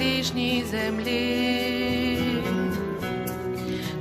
грішній землі,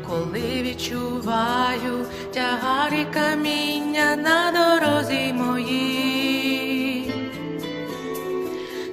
коли відчуваю тягарі каміння на дорозі моїй,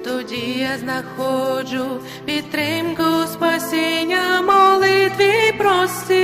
тоді я знаходжу підтримку спасіння молитві прості.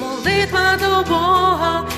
Молитва до Бога,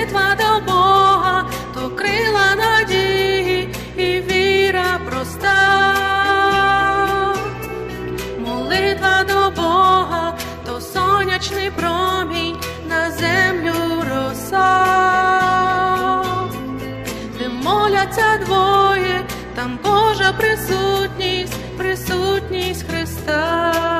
Молитва до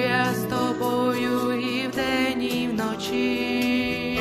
я з тобою і вдень, і вночі.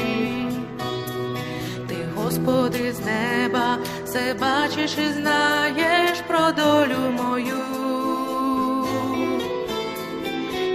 Ти, Господи, з неба все бачиш і знаєш про долю мою.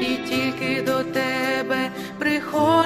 І тільки до тебе приходжу,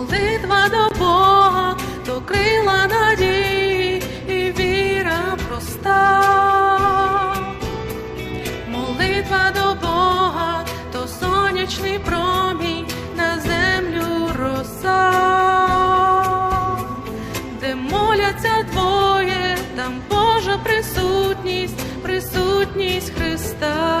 моляться двоє, там Божа присутність, присутність Христа.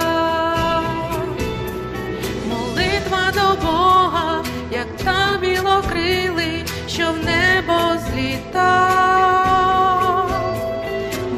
Молитва до Бога, як та білокрили, що в небо зліта.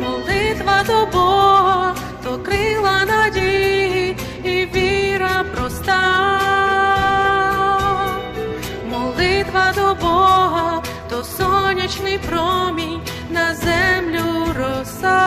Молитва до Бога, то крила надії і віра проста. Сонячний промінь на землю роса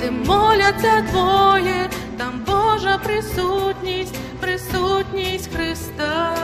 де моляться двоє, там Божа присутність, присутність Христа.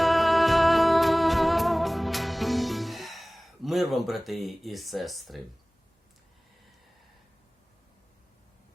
Мир вам, брати і сестри.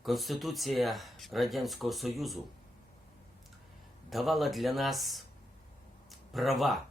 Конституція Радянського Союзу давала для нас права.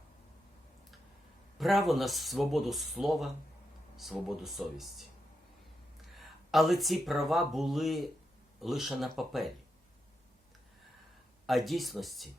Право на свободу слова, свободу совісті. Але ці права були лише на папері. А дійсності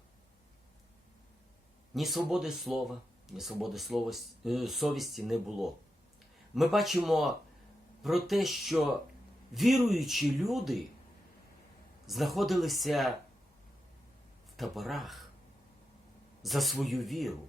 ні свободи слова, ні свободи е, совісті не було. Ми бачимо про те, що віруючі люди знаходилися в таборах за свою віру.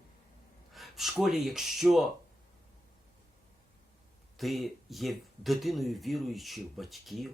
В школі, якщо ти є дитиною віруючих батьків,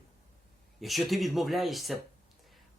якщо ти відмовляєшся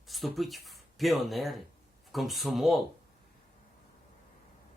вступити в піонери, в комсомол,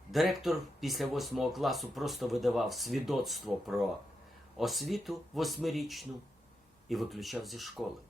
директор після восьмого класу просто видавав свідоцтво про освіту восьмирічну і виключав зі школи.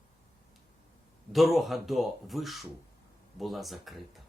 Дорога до вишу була закрита.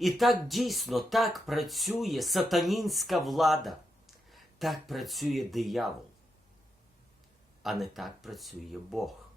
І так дійсно так працює сатанінська влада, так працює диявол, а не так працює Бог.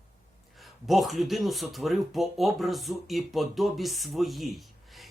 Бог людину сотворив по образу і подобі своїй.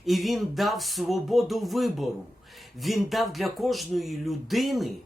І Він дав свободу вибору. Він дав для кожної людини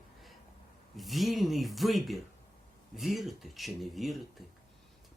вільний вибір. Вірити чи не вірити,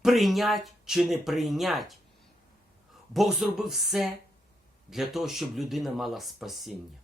прийнять чи не прийнять. Бог зробив все для того, щоб людина мала спасіння.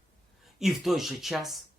І в той же час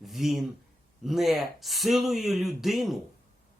Він не силує людину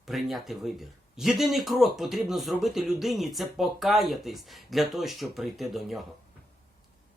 прийняти вибір. Єдиний крок потрібно зробити людині це покаятись для того, щоб прийти до нього.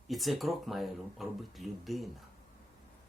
І цей крок має робити людина,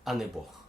а не Бог.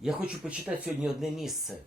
Я хочу почитати сьогодні одне місце,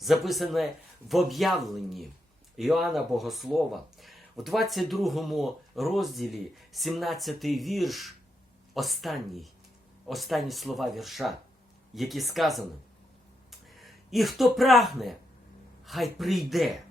записане в об'явленні Іоанна Богослова, у 22 розділі, 17 вірш, останній. останні слова вірша, які сказано. І хто прагне, хай прийде.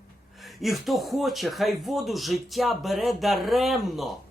І хто хоче, хай воду життя бере даремно.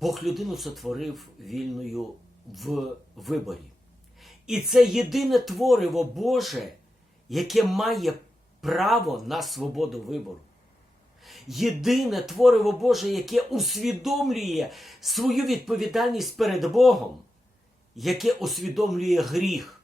Бог людину сотворив вільною в виборі. І це єдине твориво Боже, яке має право на свободу вибору. Єдине твориво Боже, яке усвідомлює свою відповідальність перед Богом, яке усвідомлює гріх.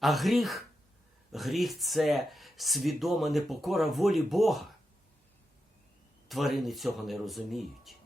А гріх, гріх це свідома непокора волі Бога. Тварини цього не розуміють.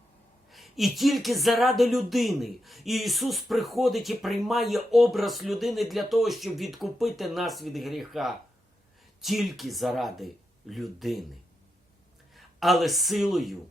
І тільки заради людини Ісус приходить і приймає образ людини для того, щоб відкупити нас від гріха. Тільки заради людини. Але силою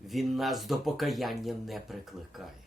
Він нас до покаяння не прикликає.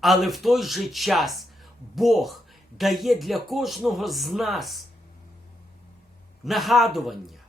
Але в той же час Бог дає для кожного з нас нагадування.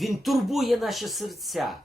Він турбує наші серця.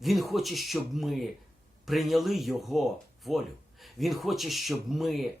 Він хоче, щоб ми прийняли Його волю. Він хоче, щоб ми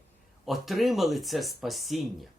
отримали це спасіння.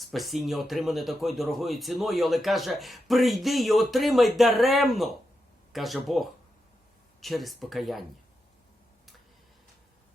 Спасіння отримане такою дорогою ціною, але каже: прийди і отримай даремно, каже Бог, через покаяння.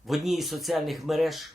В одній із соціальних мереж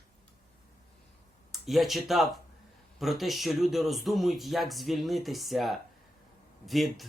я читав про те, що люди роздумують, як звільнитися від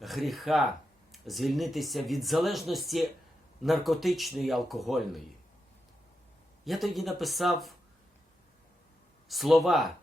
гріха, звільнитися від залежності наркотичної алкогольної. Я тоді написав слова,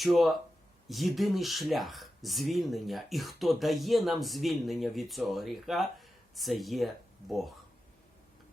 що єдиний шлях звільнення і хто дає нам звільнення від цього гріха, це є Бог.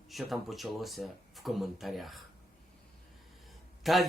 Що там почалося в коментарях? Та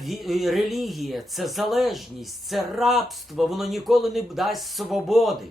релігія це залежність, це рабство, воно ніколи не дасть свободи.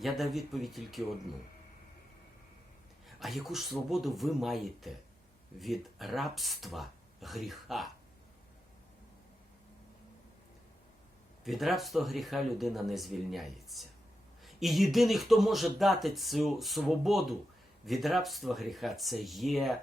Я дав відповідь тільки одну. А яку ж свободу ви маєте від рабства гріха? Від рабства гріха людина не звільняється. І єдиний, хто може дати цю свободу від рабства гріха, це є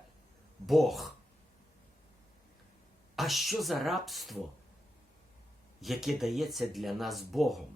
Бог. А що за рабство, яке дається для нас Богом?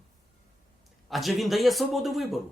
Адже Він дає свободу вибору.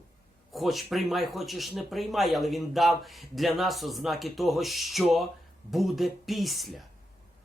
Хоч приймай, хочеш не приймай, але Він дав для нас ознаки того, що буде після.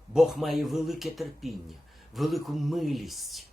Бог має велике терпіння, велику милість,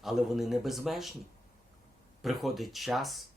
але вони не безмежні. Приходить час,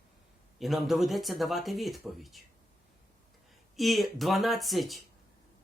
і нам доведеться давати відповідь. І 12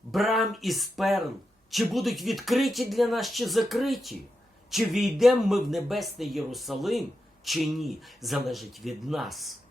брам із перл, чи будуть відкриті для нас, чи закриті, чи війдемо ми в небесний Єрусалим, чи ні, залежить від нас.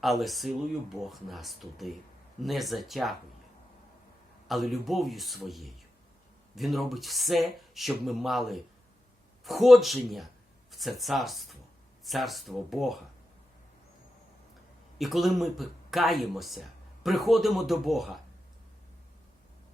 Але силою Бог нас туди не затягує. Але любов'ю своєю Він робить все, щоб ми мали входження в це царство, царство Бога. І коли ми каємося, приходимо до Бога,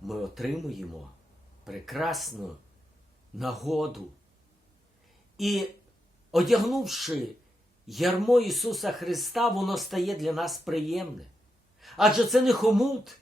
ми отримуємо прекрасну нагоду. І одягнувши ярмо Ісуса Христа, воно стає для нас приємне. Адже це не хомут,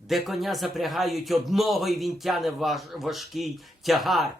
де коня запрягають одного і він тяне важ, важкий тягар.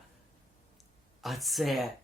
А це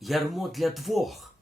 ярмо для двох.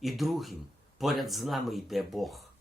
І другим поряд з нами йде Бог.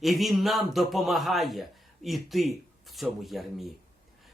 І Він нам допомагає йти в цьому ярмі.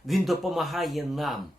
Він допомагає нам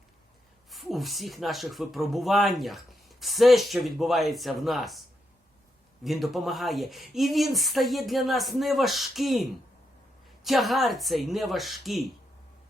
у всіх наших випробуваннях, все, що відбувається в нас. Він допомагає. І він стає для нас неважким. Тягар цей неважкий,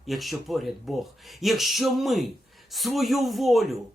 якщо поряд Бог. Якщо ми свою волю,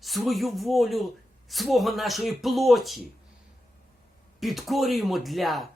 свою волю свого нашої плоті підкорюємо для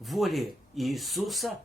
волі Ісуса,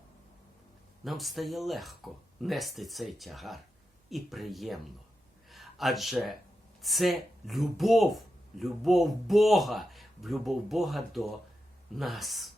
нам стає легко нести цей тягар і приємно. Адже це любов, любов Бога, любов Бога до нас.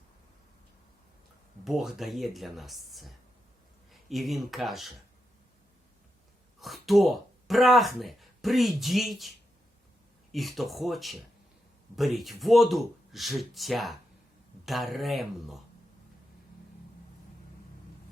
Бог дає для нас це. І Він каже: хто прагне, прийдіть, і хто хоче, беріть воду життя даремно.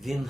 Він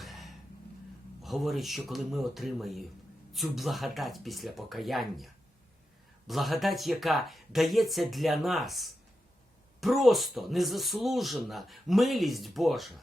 говорить, що коли ми отримаємо цю благодать після покаяння, благодать, яка дається для нас, просто незаслужена милість Божа,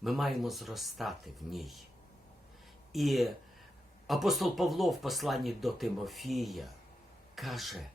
ми маємо зростати в ній. І апостол Павло в посланні до Тимофія каже: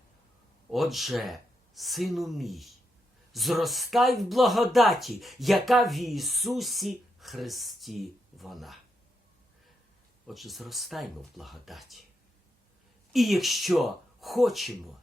Отже, сину мій, зростай в благодаті, яка в Ісусі Христі вона. Отже, зростаймо в благодаті. І якщо хочемо,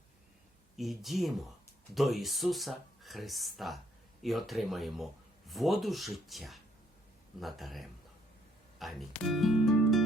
ідімо до Ісуса Христа і отримаємо воду життя надаремно. Амінь.